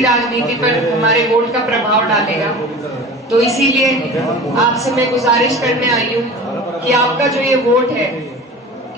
की राजनीति पर हमारे वोट का प्रभाव डालेगा। तो इसीलिए आपसे मैं गुजारिश करने आई हूँ कि आपका जो ये वोट है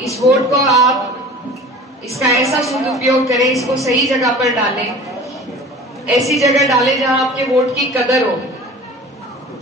इस वोट को आप इसका ऐसा सदुपयोग करें इसको सही जगह पर डालें। ऐसी जगह डालें जहाँ आपके वोट की कदर हो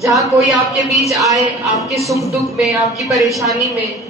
जहाँ कोई आपके बीच आए आपके सुख दुख में आपकी परेशानी में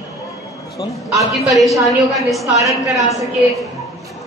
आपकी परेशानियों का निस्तारण करा सके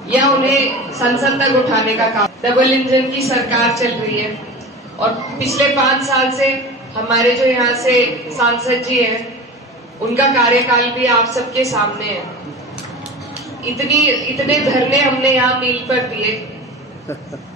या उन्हें संसद तक उठाने का काम। डबल इंजन की सरकार चल रही है। और पिछले पाँच साल से हमारे जो यहाँ से सांसद जी हैं, उनका कार्यकाल भी आप सबके सामने है। इतनी, इतने धरने हमने यहाँ मील पर दिए।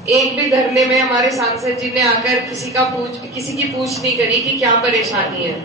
एक भी धरने में हमारे सांसद जी ने आकर किसी का पूछ, किसी की पूछ नहीं करी कि क्या परेशानी है।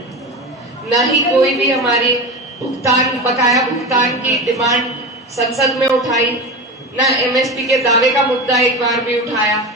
न ही कोई भी हमारी भुगतान, बकाया भुगतान की डिमांड संसद में उठाई। न एमएसपी के दावे का मुद्दा एक बार भी उठाया।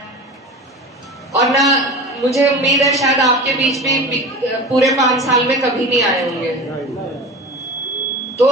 और ना मुझे उम्मीद है शायद आपके बीच भी, पूरे पाँच साल में कभी नहीं आए होंगे। तो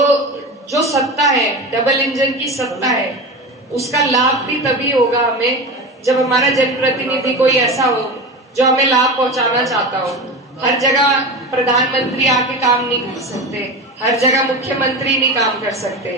जो सत्ता है, डबल इंजन की सत्ता है, उसका लाभ भी तभी होगा हमें जब हमारा जनप्रतिनिधि कोई ऐसा हो, जो हमें लाभ पहुंचाना चाहता हो। हर जगह प्रधानमंत्री आके काम नहीं कर सकते, हर जगह मुख्यमंत्री नहीं काम कर सकते।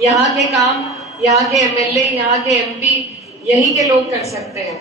यहाँ के काम, यहाँ के एमएलए यहाँ के एमपी यही के लोग कर सकते हैं।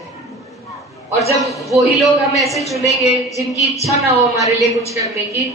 और जब वही लोग हम ऐसे चुनेंगे जिनकी इच्छा ना हो हमारे लिए कुछ करने की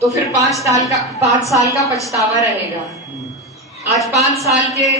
तो फिर पाँच साल का, पाँच साल का पछतावा रहेगा। आज पाँच साल के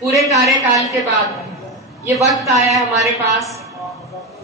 पूरे कार्यकाल के बाद ये वक्त आया है हमारे पास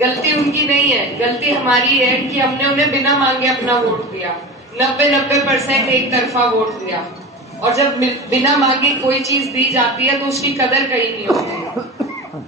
गलती उनकी नहीं है। गलती हमारी है कि हमने उन्हें बिना मांगे अपना वोट दिया। नब्बे नब्बे परसेंट एक तरफा वोट दिया। और जब बिना मांगे कोई चीज़ दी जाती है तो उसकी कदर कहीं नहीं होती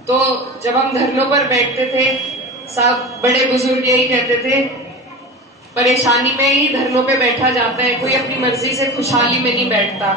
तो जब हम धरनों पर बैठते थे सब बड़े बुज़ुर्ग यही कहते थे, परेशानी में ही धरनों पे बैठा जाता है, कोई अपनी मर्ज़ी से खुशहाली में नहीं बैठता।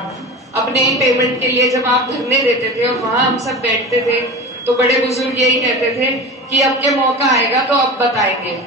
अपने ही पेमेंट के लिए जब आप धरने देते थे और वहाँ हम सब बैठते थे तो बड़े बुज़ुर्ग यही कहते थे कि अब के मौका आएगा तो अब बताएँगे।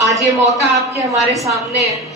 आज ये मौका आपके हमारे सामने है।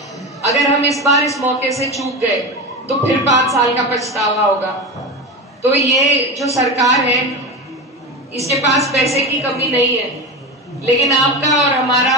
अगर हम इस बार इस मौके से चूक गए तो फिर पाँच साल का पछतावा होगा। तो ये जो सरकार है, इसके पास पैसे की कमी नहीं है। लेकिन आपका और हमारा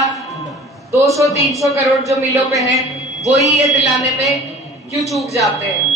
200-300 करोड़ जो मिलों पे है, वही ये दिलाने में क्यों चूक जाते हैं?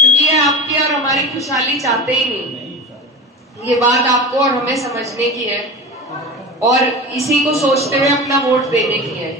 क्योंकि ये आपकी और हमारी खुशहाली चाहते ही नहीं। ये बात आपको और हमें समझने की है और इसी को सोचते हुए अपना वोट देने की है।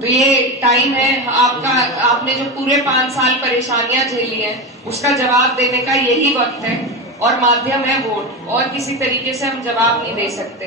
तो ये टाइम है, आपका, आपने जो पूरे पाँच साल परेशानियाँ झेली है, उसका जवाब देने का यही वक्त है और माध्यम है वोट, और किसी तरीके से हम जवाब नहीं दे सकते।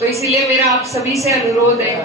तो इसीलिए मेरा आप सभी से अनुरोध है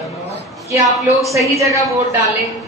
कि आप लोग सही जगह वोट डालें।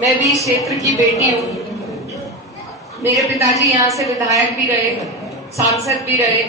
मैं भी क्षेत्र की बेटी हूँ। मेरे पिताजी यहाँ से विधायक भी रहे। सांसद भी रहे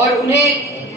और उन्हें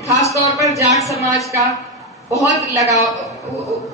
खास तौर पर जाट समाज का बहुत लगाव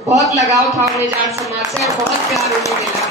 बहुत लगाव था उन्हें जाट समाज से और बहुत प्यार उन्हें मिला।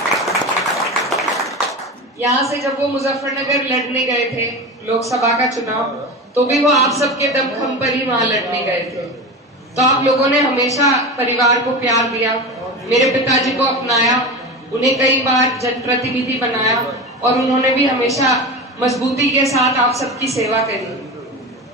यहाँ से जब वो मुजफ्फरनगर लड़ने गए थे, लोकसभा का चुनाव तो भी वो आप सबके दमखम पर ही वहाँ लड़ने गए थे। तो आप लोगों ने हमेशा परिवार को प्यार दिया, मेरे पिताजी को अपनाया, उन्हें कई बार जनप्रतिनिधि बनाया और उन्होंने भी हमेशा मजबूती के साथ आप सबकी सेवा करी।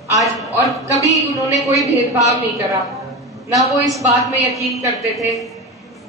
आज और कभी उन्होंने कोई भेदभाव नहीं करा। ना वो इस बात में यकीन करते थे।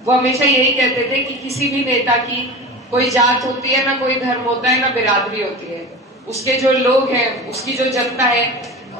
वो हमेशा यही कहते थे कि किसी भी नेता की कोई जात होती है, ना कोई धर्म होता है, ना बिरादरी होती है। उसके जो लोग हैं, उसकी जो जनता है,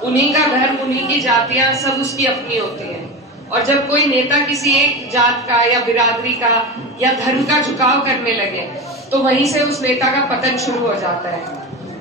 उन्हीं का धर्म, उन्हीं की जातियाँ सब उसकी अपनी होती है। और जब कोई नेता किसी एक जात का या बिरादरी का या धर्म का झुकाव करने लगे तो वहीं से उस नेता का पतन शुरू हो जाता है।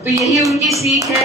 तो यही उनकी सीख है।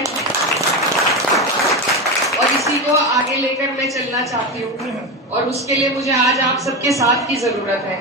और इसी को आगे लेकर मैं चलना चाहती हूँ। और उसके लिए मुझे आज आप सबके साथ की ज़रूरत है।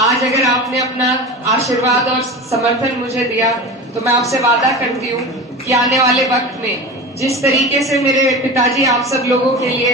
आज अगर आपने अपना आशीर्वाद और समर्थन मुझे दिया तो मैं आपसे वादा करती हूँ कि आने वाले वक्त में जिस तरीके से मेरे पिताजी आप सब लोगों के लिए